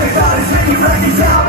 Everybody's making records out.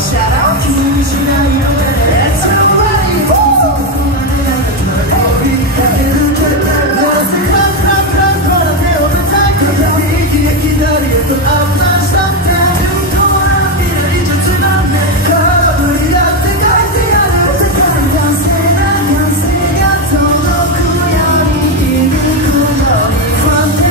Shadow, can you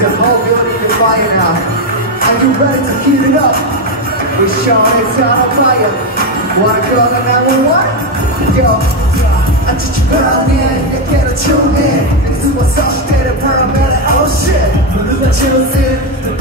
The whole building is fire now. Are you ready to heat it up? We're it's Town on fire. Wanna go to number one? Yo. I just found me, I gotta tune in. This is what's up, that I'm better. Oh shit. I'm losing my children.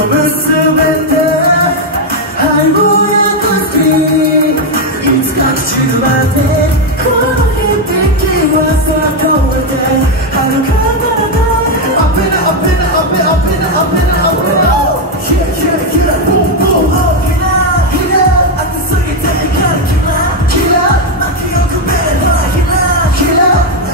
그 모습에 대해 알고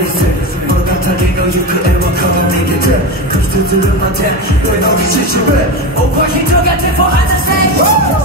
listen 뭐 같아진 거 you could ever come and make it up Comes to the room and tell 왜 너를 지지해 오빠 힘들 같아 for other things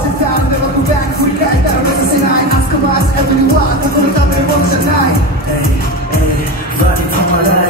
세상 내가 고백 후일까지 따라가서 생각 Ask about everyone 다 돌아다닐 원샷 night Hey, hey, running from my life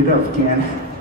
it up, can.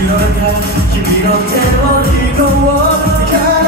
Give me you're not, you need a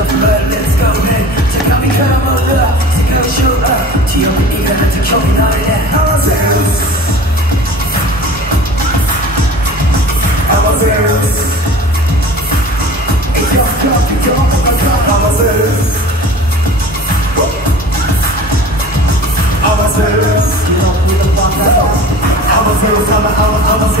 泡の風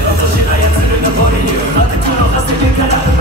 落とし操るナポリ流また黒はせから